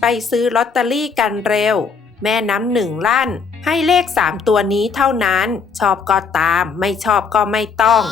ไปซื้อลอตเตอรี่กันเร็ว แม่น้ำหนึ่งลั่น ให้เลข3ตัวนี้เท่านั้น ชอบก็ตาม ไม่ชอบก็ไม่ต้อง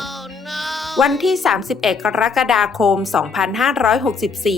วันที่ 31 กรกฎาคม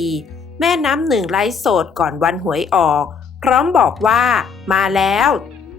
2564 แม่น้ำหนึ่งไลฟ์สดก่อนวันหวยออก พร้อมบอกว่า มาแล้ว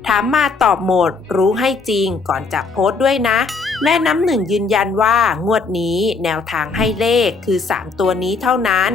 ถามมาตอบหมด รู้ให้จริงก่อนจะโพสต์ด้วยนะ แม่น้ำหนึ่งยืนยันว่างวดนี้แนวทางให้เลขคือ 3 ตัวนี้เท่านั้น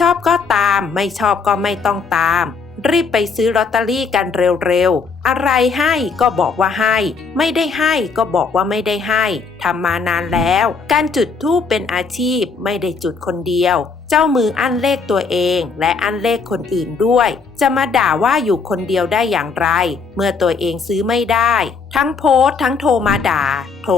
ชอบก็ตาม ไม่ชอบก็ไม่ต้องตาม รีบไปซื้อลอตเตอรี่กันเร็วๆ อะไรให้ก็บอกว่าให้ ไม่ได้ให้ก็บอกว่าไม่ได้ให้ทำมานานแล้ว การจุดธูปเป็นอาชีพไม่ได้จุดคนเดียว เจ้ามืออั้นเลขตัวเอง และอั้นเลขคนอื่นด้วย จะมาด่าว่าอยู่คนเดียวได้อย่างไร เมื่อตัวเองซื้อไม่ได้ ทั้งโพสต์ทั้งโทรมาด่า โทร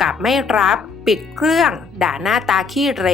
กลับไม่รับ ปิดเครื่อง ด่าหน้าตาขี้เร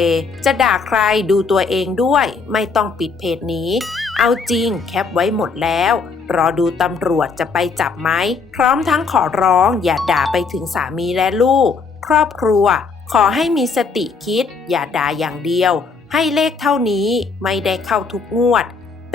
จะด่าใครดูตัวเองด้วย ไม่ต้องปิดเพจนี้ เอาจริงแคปไว้หมดแล้ว รอดูตำรวจจะไปจับไหม พร้อมทั้งขอร้องอย่าด่าไปถึงสามีและลูก ครอบครัว ขอให้มีสติคิด อย่าด่าอย่างเดียว ให้เลขเท่านี้ไม่ได้เข้าทุกงวด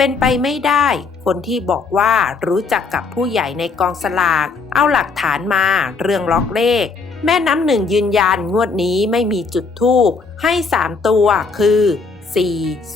เป็นไปไม่ได้ คนที่บอกว่ารู้จักกับผู้ใหญ่ในกองสลาก เอาหลักฐานมาเรื่องล็อกเลข แม่น้ำหนึ่งยืนยันงวดนี้ไม่มีจุดทูบให้ 3 ตัวคือ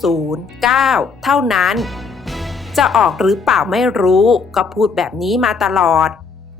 409 เท่านั้น จะออกหรือเปล่าไม่รู้ ก็พูดแบบนี้มาตลอด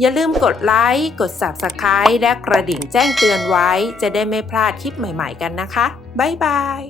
อย่าลืมกดไลค์ กด Subscribe และกระดิ่งแจ้งเตือนไว้ จะได้ไม่พลาดคลิปใหม่ ๆ กันนะคะ บ๊ายบาย